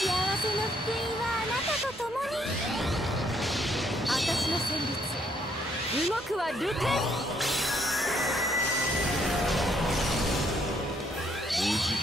幸せの福音はあなたと共に。私の旋律動くはルテンお慈悲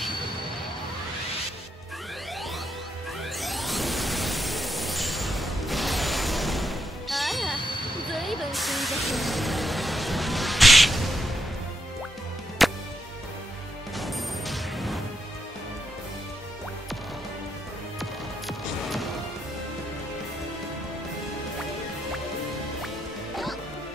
あらずいぶん死んでく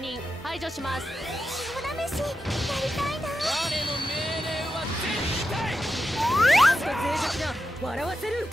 険確認排除します。しやりたいな。我の命令は絶対。なんと脆弱だ。笑わせる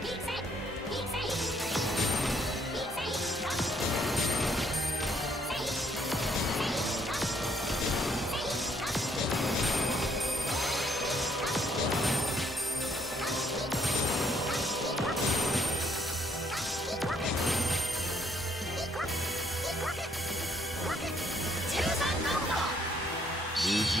私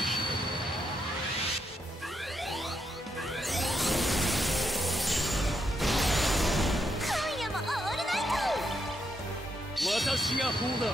が法だ。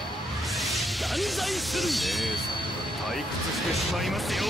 断罪する。姉さんが退屈してしまいますよ。